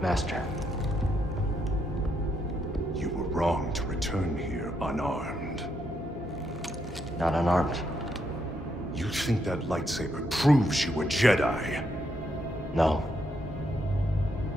Master. You were wrong to return here unarmed. Not unarmed. You think that lightsaber proves you a Jedi? No.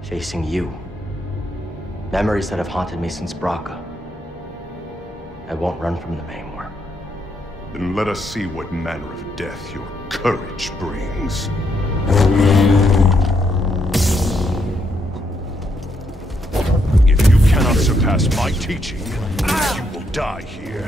Facing you. Memories that have haunted me since Bracca. I won't run from them anymore. Then let us see what manner of death your courage brings. Oh, cannot surpass my teaching, you will die here.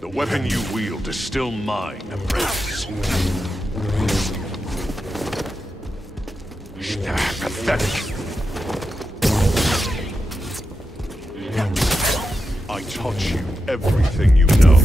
The weapon you wield is still mine, apprentice. Pathetic. I taught you everything you know.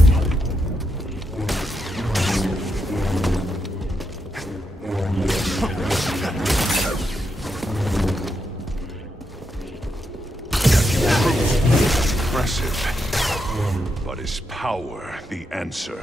Impressive. But is power the answer?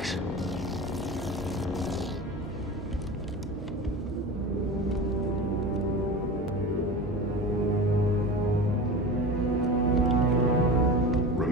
Master.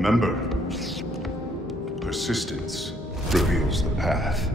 Remember, persistence reveals the path.